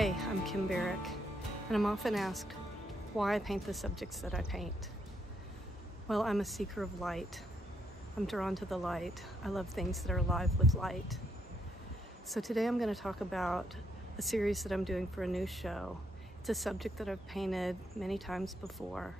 Hey, I'm Kim Barrick, and I'm often asked why I paint the subjects that I paint. Well, I'm a seeker of light. I'm drawn to the light. I love things that are alive with light. So today I'm going to talk about a series that I'm doing for a new show. It's a subject that I've painted many times before.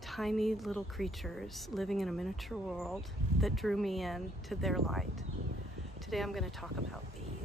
Tiny little creatures living in a miniature world that drew me in to their light. Today I'm going to talk about bees.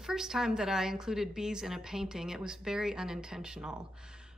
The first time that I included bees in a painting, it was very unintentional.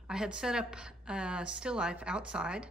I had set up a still life outside.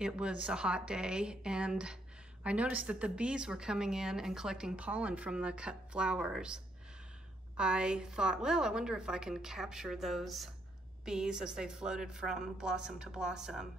It was a hot day and I noticed that the bees were coming in and collecting pollen from the cut flowers. I thought, well, I wonder if I can capture those bees as they floated from blossom to blossom.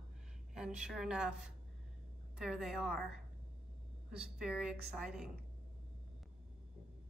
And sure enough, there they are. It was very exciting.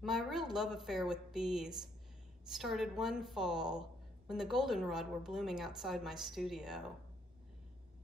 My real love affair with bees started one fall when the goldenrod were blooming outside my studio.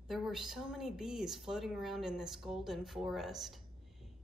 There were so many bees floating around in this golden forest,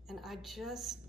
and I just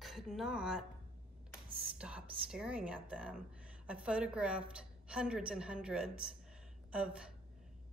could not stop staring at them. I photographed hundreds and hundreds of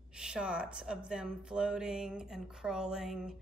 shots of them floating and crawling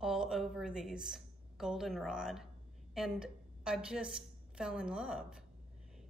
all over these goldenrod. And I just fell in love.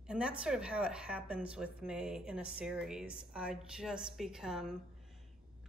And that's sort of how it happens with me in a series. I just become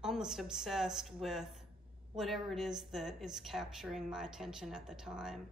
almost obsessed with whatever it is that is capturing my attention at the time.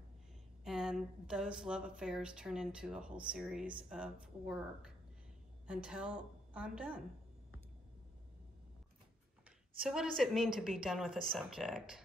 And those love affairs turn into a whole series of work until I'm done. So what does it mean to be done with a subject?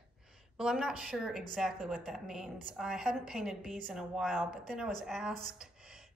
Well, I'm not sure exactly what that means. I hadn't painted bees in a while, but then I was asked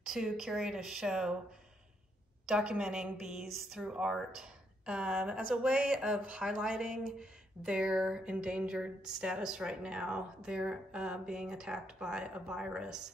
to curate a show documenting bees through art um, as a way of highlighting their endangered status right now. They're uh, being attacked by a virus.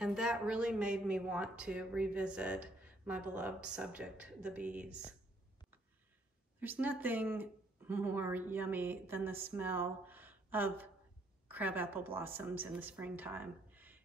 And that really made me want to revisit my beloved subject, the bees. There's nothing more yummy than the smell of crabapple blossoms in the springtime.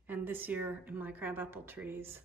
And this year in my crabapple trees,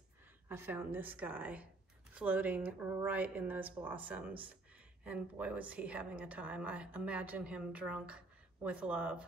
I found this guy floating right in those blossoms. And boy, was he having a time. I imagine him drunk with love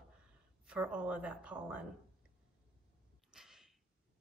for all of that pollen.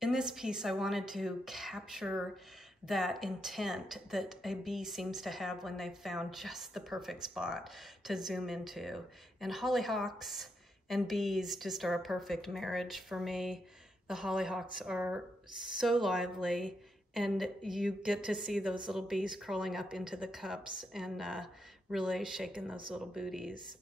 In this piece, I wanted to capture that intent that a bee seems to have when they've found just the perfect spot to zoom into. And hollyhocks and bees just are a perfect marriage for me. The hollyhocks are so lively and you get to see those little bees crawling up into the cups and uh, really shaking those little booties.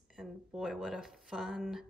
And boy, what a fun,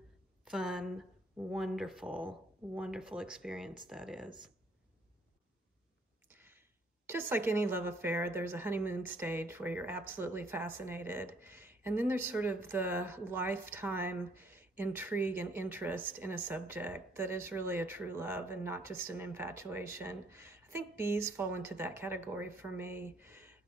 fun, wonderful, wonderful experience that is. Just like any love affair, there's a honeymoon stage where you're absolutely fascinated. And then there's sort of the lifetime intrigue and interest in a subject that is really a true love and not just an infatuation. I think bees fall into that category for me.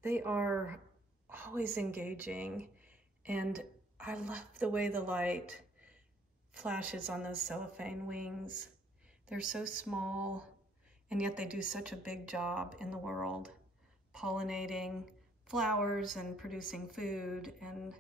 They are always engaging and I love the way the light flashes on those cellophane wings. They're so small and yet they do such a big job in the world, pollinating flowers and producing food and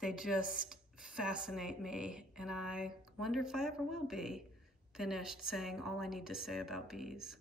they just fascinate me, and I wonder if I ever will be finished saying all I need to say about bees.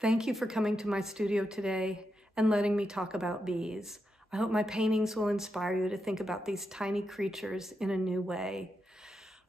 Thank you for coming to my studio today and letting me talk about bees. I hope my paintings will inspire you to think about these tiny creatures in a new way.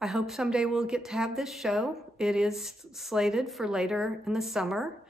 I hope someday we'll get to have this show. It is slated for later in the summer.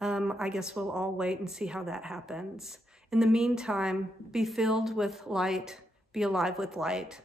Um, I guess we'll all wait and see how that happens. In the meantime, be filled with light be alive with light,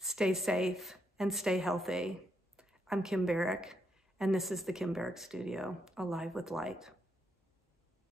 stay safe, and stay healthy. I'm Kim Barrick, and this is the Kim Barrick Studio, Alive with Light.